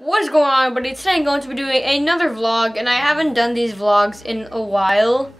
What's going on everybody? Today I'm going to be doing another vlog and I haven't done these vlogs in a while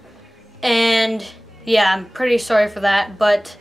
and yeah I'm pretty sorry for that but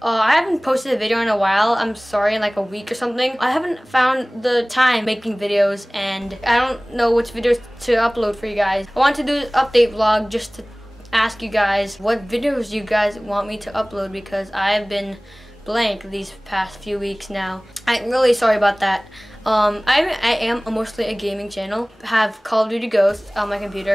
uh, I haven't posted a video in a while. I'm sorry in like a week or something. I haven't found the time making videos and I don't know which videos to upload for you guys. I want to do an update vlog just to ask you guys what videos you guys want me to upload because I've been blank these past few weeks now. I'm really sorry about that um, I, I am mostly a gaming channel. have Call of Duty Ghosts on my computer.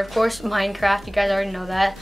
Of course, Minecraft. You guys already know that.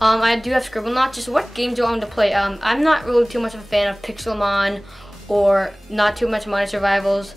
Um, I do have Scribblenauts. Just what games do I want to play? Um, I'm not really too much of a fan of Pixelmon or not too much Modded Survivals.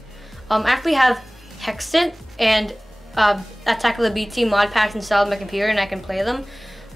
Um, I actually have Hexxit and uh, Attack of the B-Team mod packs installed on my computer and I can play them.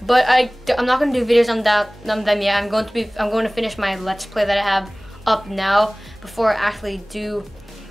But I, I'm not going to do videos on, that, on them yet. I'm going to be I'm going to finish my Let's Play that I have up now before I actually do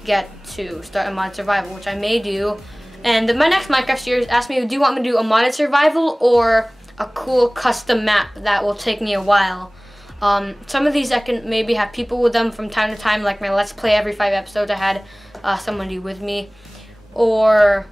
get to start a mod survival, which I may do. And my next Minecraft series asked me, do you want me to do a modded survival or a cool custom map that will take me a while? Um, some of these I can maybe have people with them from time to time, like my Let's Play every five episodes I had uh, somebody with me. Or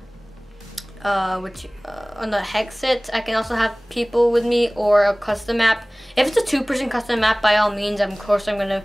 uh, which uh, on the Hexxit, I can also have people with me or a custom map. If it's a two-person custom map, by all means, of course I'm gonna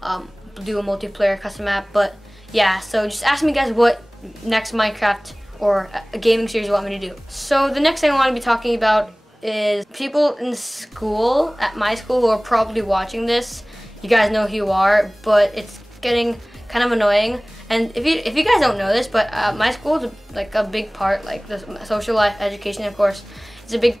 um, do a multiplayer custom map. But yeah, so just ask me guys what next Minecraft or a gaming series you want me to do. So the next thing I want to be talking about is people in school, at my school, who are probably watching this. You guys know who you are, but it's getting kind of annoying. And if you if you guys don't know this, but uh, my school is like a big part, like the social life, education, of course, is a big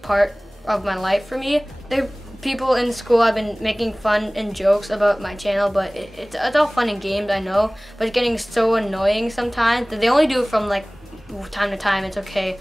part of my life for me. They're people in school have been making fun and jokes about my channel, but it, it's, it's all fun and games, I know. But it's getting so annoying sometimes that they only do it from like time to time. It's okay.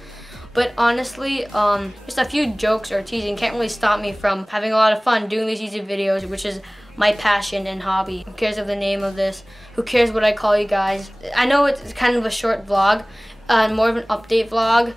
But honestly, um, just a few jokes or teasing can't really stop me from having a lot of fun doing these YouTube videos, which is my passion and hobby. Who cares of the name of this? Who cares what I call you guys? I know it's kind of a short vlog, uh, more of an update vlog,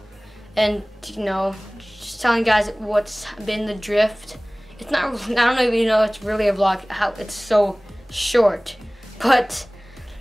and you know, just telling guys what's been the drift it's not, I don't know if you know it's really a vlog, how it's so short. But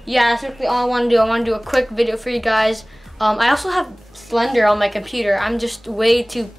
yeah, that's really all I want to do. I want to do a quick video for you guys. Um, I also have Slender on my computer. I'm just way too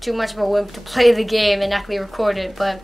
too much of a wimp to play the game and actually record it. But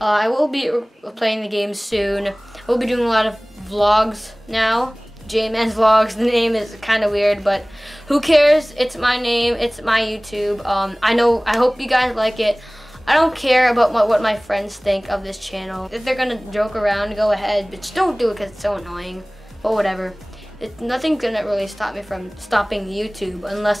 uh, I will be playing the game soon. I will be doing a lot of vlogs now. J-Man's Vlogs. The name is kind of weird, but who cares? It's my name. It's my YouTube. Um, I know. I hope you guys like it. I don't care about what, what my friends think of this channel. If they're gonna joke around, go ahead, but just don't do it because it's so annoying. But whatever. It, nothing's gonna really stop me from stopping YouTube unless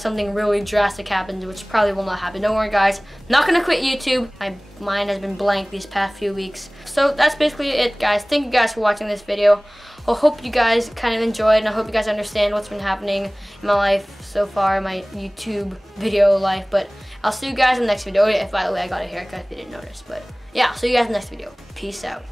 something really drastic happens, which probably will not happen. Don't worry guys, not gonna quit YouTube. My mind has been blank these past few weeks. So that's basically it guys. Thank you guys for watching this video. I hope you guys kind of enjoyed and I hope you guys understand what's been happening in my life so far, my YouTube video life. But I'll see you guys in the next video. Oh, if by the way, I got a haircut if you didn't notice. But yeah, I'll see you guys in the next video. Peace out.